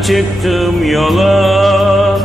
Çıktım yola.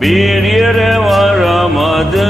Bir yere varamadım.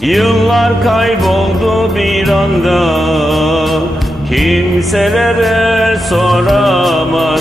Yıllar kayboldu bir anda. Kimselere soramadım.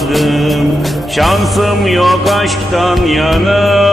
Şansım yok aşktan yana.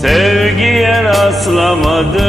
Sevgiye rastlamadım.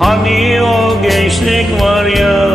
Hani o gençlik var ya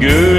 Güldü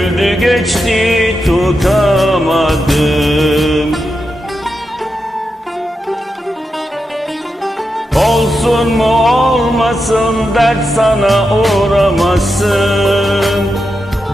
geçti tutamadım. Olsun mu olmasın dert sana uğramasın.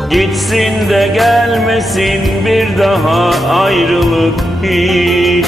Gitsin de gelmesin bir daha ayrılık hiç.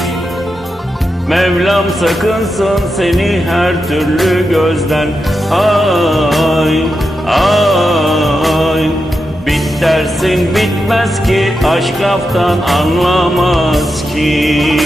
Mevlam sakınsın seni her türlü gözden. Ay ay Bit dersin bitmez ki aşk laftan anlamaz ki.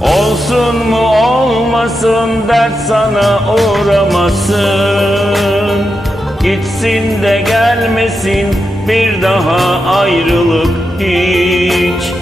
Olsun mu olmasın dert sana uğramasın. Gitsin de gelmesin bir daha ayrılık hiç.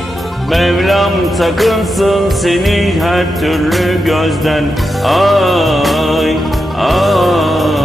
Mevlam takınsın seni her türlü gözden. Ay ay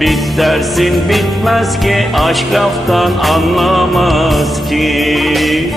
Bit dersin bitmez ki aşk laftan anlamaz ki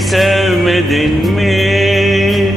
Sevmedin mi?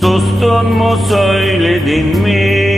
Sustun mu söyledin mi?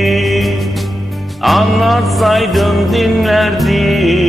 Anlatsaydın dinlerdim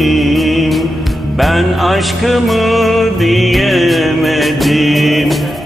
Ben aşkımı diyemedim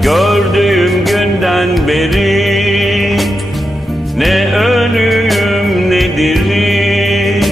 Gördüğüm günden beri Ne ölüyüm ne diri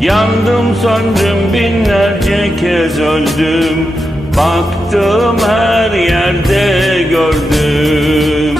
Yandım söndüm binlerce kez öldüm Baktım her yerde gördüm.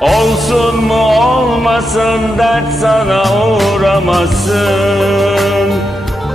Olsun mu olmasın dert sana uğramasın.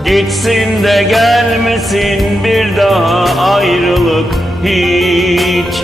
Gitsin de gelmesin bir daha ayrılık hiç.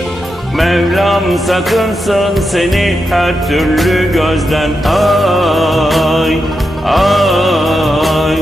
Mevlam sakınsın seni her türlü gözden. Ay ay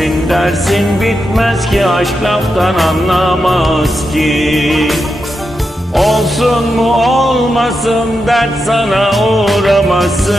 Bitsin dersin bitmez ki aşk laftan anlamaz ki. Olsun mu olmasın dert sana uğramasın.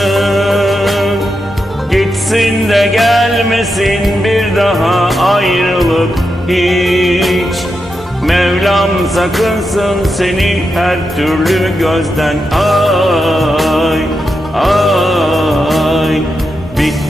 Gitsin de gelmesin bir daha ayrılık hiç. Mevlam sakınsın seni her türlü gözden Ay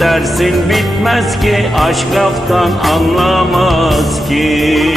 dersin bitmez ki aşk laftan anlamaz ki.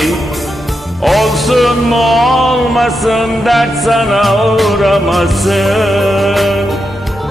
Olsun mu olmasın dert sana uğramasın.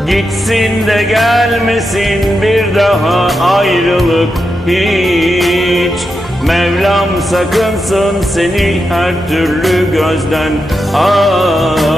Gitsin de gelmesin bir daha ayrılık hiç. Mevlam sakınsın seni her türlü gözden Ay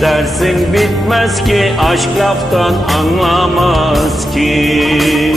dersin bitmez ki aşk laftan anlamaz ki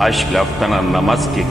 Aşk laftan anlamaz ki.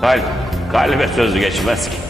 Kalp, kalbe söz geçmez ki.